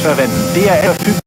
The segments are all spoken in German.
verwenden. DRL verfügbar.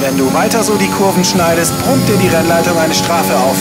Wenn du weiter so die Kurven schneidest, brummt dir die Rennleitung eine Strafe auf.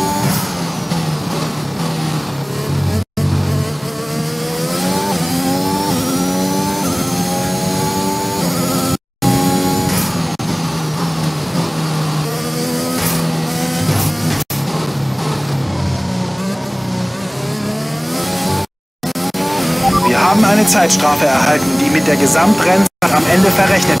Zeitstrafe erhalten, die mit der Gesamtrennzeit am Ende verrechnet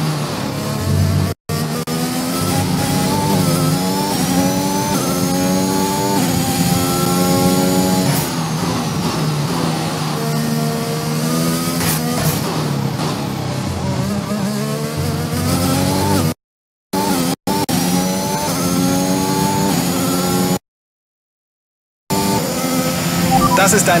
ist eine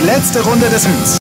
letzte Runde des Rennens.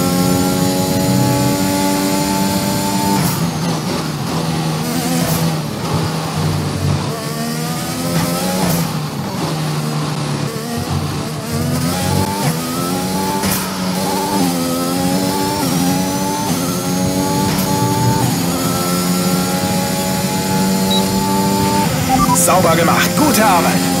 Sauber gemacht. Gute Arbeit.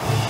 Wow.